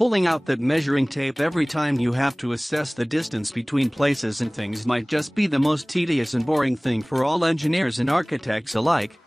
Pulling out that measuring tape every time you have to assess the distance between places and things might just be the most tedious and boring thing for all engineers and architects alike.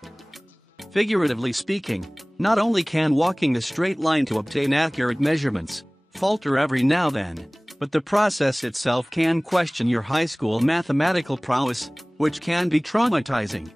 Figuratively speaking, not only can walking the straight line to obtain accurate measurements falter every now then, but the process itself can question your high school mathematical prowess, which can be traumatizing.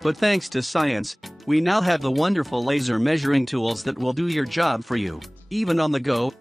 But thanks to science, we now have the wonderful laser measuring tools that will do your job for you, even on the go.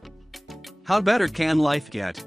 How better can life get?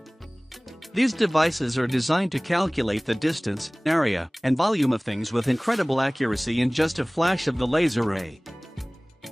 These devices are designed to calculate the distance, area, and volume of things with incredible accuracy in just a flash of the laser ray.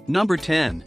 Number 10.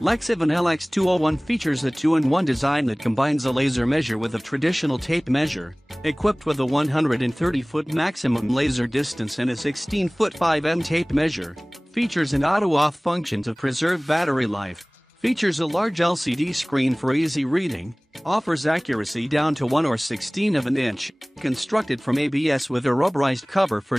Lexivon LX201 features a 2-in-1 design that combines a laser measure with a traditional tape measure, equipped with a 130-foot maximum laser distance and a 16-foot 5M tape measure, features an auto-off function to preserve battery life, features a large LCD screen for easy reading, offers accuracy down to 1 or 16 of an inch, constructed from ABS with a rubberized cover for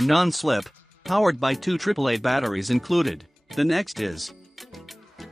non-slip, powered by two AAA batteries included. The next is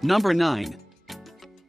Number 9.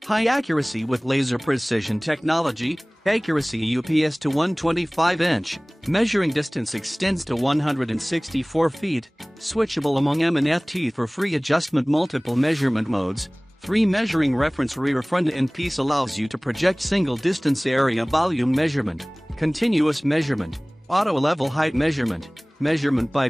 High accuracy with laser precision technology, accuracy UPS to 125 inch, measuring distance extends to 164 feet, switchable among M and F teeth for free adjustment multiple measurement modes, 3 measuring reference rear front end piece allows you to project single distance area volume measurement, continuous measurement, auto level height measurement, measurement by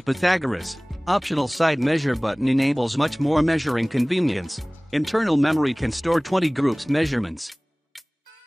Pythagoras, optional side measure button enables much more measuring convenience, Internal memory can store 20 groups measurements.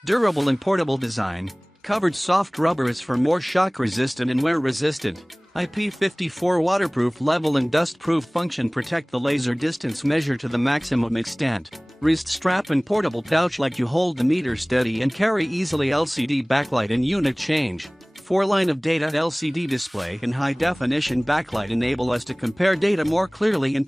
Durable and portable design, covered soft rubber is for more shock resistant and wear resistant. IP54 waterproof level and dust proof function protect the laser distance measure to the maximum extent. Wrist strap and portable pouch like you hold the meter steady and carry easily LCD backlight and unit change. 4 line of data LCD display and high definition backlight enable us to compare data more clearly and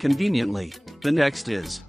conveniently. The next is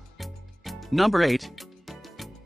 Number 8.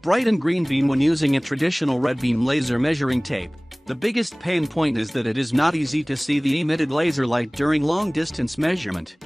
Bright and green beam when using a traditional red beam laser measuring tape. The biggest pain point is that it is not easy to see the emitted laser light during long distance measurement.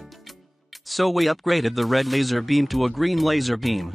So we upgraded the red laser beam to a green laser beam.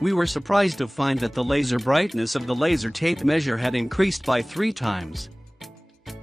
We were surprised to find that the laser brightness of the laser tape measure had increased by three times.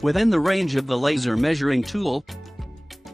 Within the range of the laser measuring tool,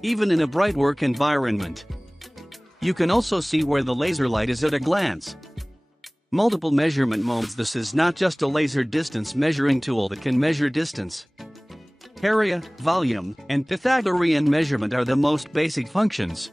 even in a bright work environment, you can also see where the laser light is at a glance. Multiple measurement modes This is not just a laser distance measuring tool that can measure distance. Area, volume, and Pythagorean measurement are the most basic functions.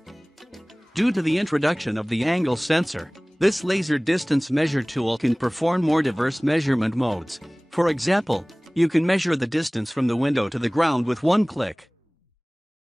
Due to the introduction of the angle sensor, this laser distance measure tool can perform more diverse measurement modes. For example, you can measure the distance from the window to the ground with one click.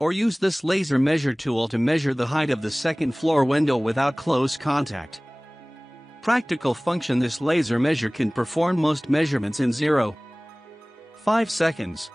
Or use this laser measure tool to measure the height of the second floor window without close contact. Practical function This laser measure can perform most measurements in 0. 5 seconds.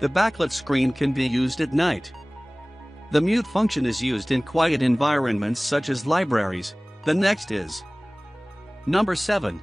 The backlit screen can be used at night. The mute function is used in quiet environments such as libraries. The next is Number 7.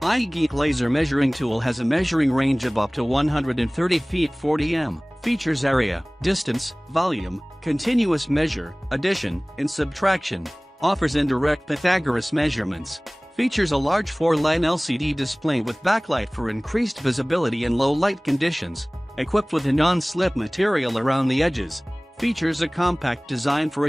ieGeek Laser Measuring Tool has a measuring range of up to 130 feet 40 m. Features area, distance, volume, continuous measure, addition, and subtraction. Offers indirect Pythagoras measurements. Features a large 4-line LCD display with backlight for increased visibility in low light conditions. Equipped with a non-slip material around the edges. Features a compact design for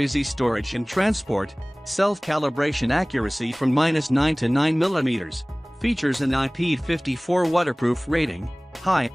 easy storage and transport. Self-calibration accuracy from minus 9 to 9 millimeters. Features an IP54 waterproof rating. High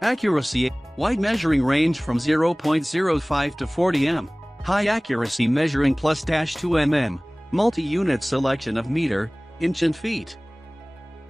accuracy Wide measuring range from 0.05 to 40 m. High accuracy measuring plus dash 2 mm. Multi-unit selection of meter, inch and feet.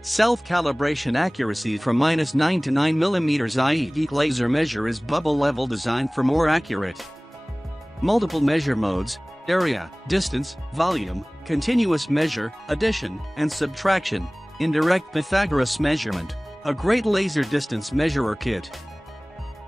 Self-calibration accuracy from minus 9 to 9 mm i.e. laser measure is bubble level designed for more accurate. Multiple measure modes, area, distance, volume, continuous measure, addition, and subtraction, indirect Pythagoras measurement, a great laser distance measurer kit.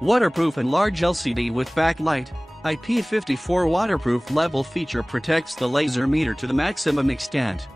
Waterproof and large LCD with backlight, IP54 waterproof level feature protects the laser meter to the maximum extent.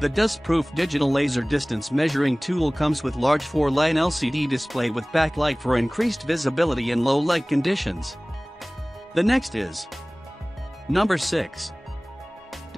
The dust-proof digital laser distance measuring tool comes with large 4-line LCD display with backlight for increased visibility in low light conditions. The next is Number 6.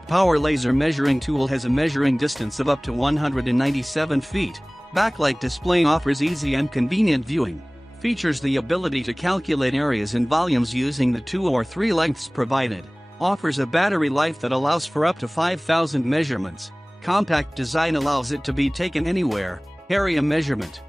Power laser measuring tool has a measuring distance of up to 197 feet. Backlight display offers easy and convenient viewing. Features the ability to calculate areas and volumes using the two or three lengths provided. Offers a battery life that allows for up to 5,000 measurements. Compact design allows it to be taken anywhere. Area measurement.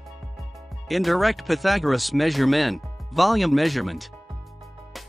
Indirect Pythagoras measurement. Volume measurement.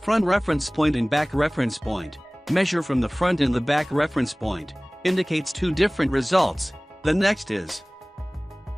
Front reference point and back reference point. Measure from the front and the back reference point. Indicates two different results. The next is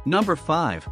Number 5.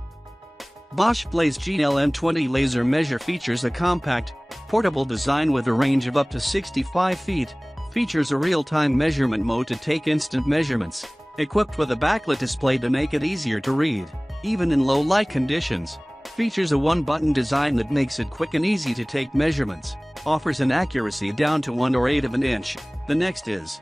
Bosch Blaze GLM20 laser measure features a compact, portable design with a range of up to 65 feet, features a real-time measurement mode to take instant measurements, equipped with a backlit display to make it easier to read, even in low light conditions, features a one-button design that makes it quick and easy to take measurements, offers an accuracy down to 1 or 8 of an inch. The next is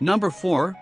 Number 4.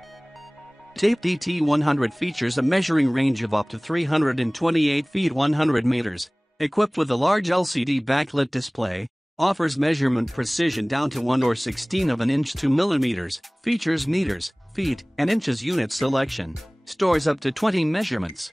Tape DT100 features a measuring range of up to 328 feet 100 meters, equipped with a large LCD backlit display, offers measurement precision down to 1 or 16 of an inch to millimeters, features meters, feet, and inches unit selection, stores up to 20 measurements.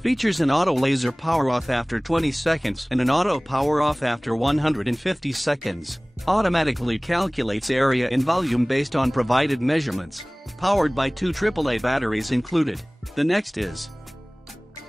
Features an auto laser power off after 20 seconds and an auto power off after 150 seconds. Automatically calculates area and volume based on provided measurements. Powered by two AAA batteries included. The next is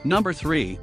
Number 3.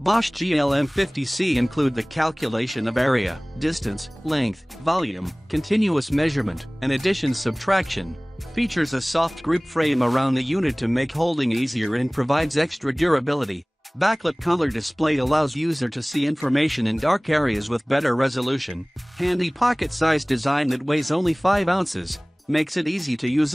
Bosch GLM50C include the calculation of area, distance, length, volume, continuous measurement, and addition subtraction. Features a soft grip frame around the unit to make holding easier and provides extra durability. Backlit color display allows user to see information in dark areas with better resolution. Handy pocket-sized design that weighs only 5 ounces, makes it easy to use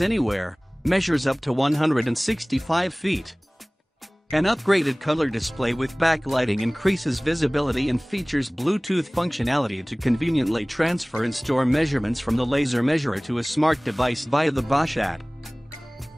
anywhere, measures up to 165 feet. An upgraded color display with backlighting increases visibility and features Bluetooth functionality to conveniently transfer and store measurements from the laser measurer to a smart device via the Bosch app.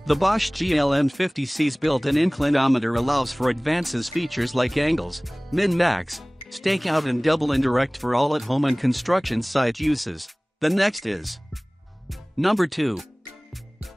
The Bosch GLM50C's built-in inclinometer allows for advances features like angles, min-max, stakeout and double indirect for all at-home and construction site uses. The next is Number 2.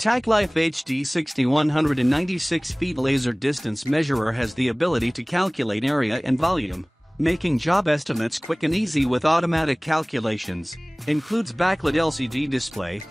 Tacklife HD 6196 feet laser distance measurer has the ability to calculate area and volume, making job estimates quick and easy with automatic calculations. Includes backlit LCD display.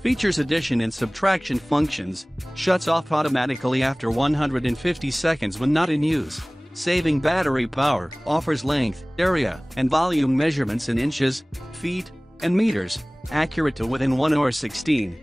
Features addition and subtraction functions, shuts off automatically after 150 seconds when not in use. Saving battery power, offers length, area, and volume measurements in inches, feet, and meters, accurate to within 1 or 16.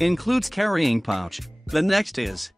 Includes carrying pouch. The next is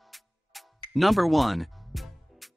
Number 1.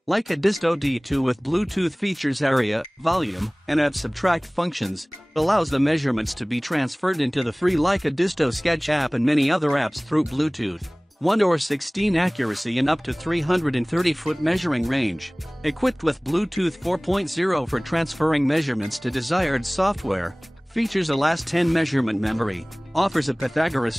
Leica Disto D2 with Bluetooth features area, volume, and add subtract functions, allows the measurements to be transferred into the free Leica Disto Sketch app and many other apps through Bluetooth. 1 or 16 accuracy and up to 330 foot measuring range. Equipped with Bluetooth 4.0 for transferring measurements to desired software. Features a last 10 measurement memory. Offers a Pythagoras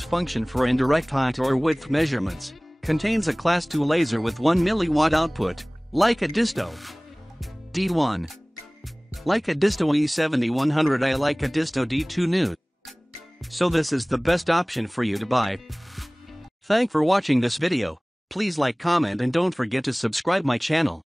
function for indirect height or width measurements. Contains a class 2 laser with 1 milliwatt output. Leica Disto. D1. Leica Disto E7100i Leica Disto D2 New. So this is the best option for you to buy. Thank for watching this video. Please like comment and don't forget to subscribe my channel.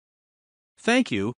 Thank you.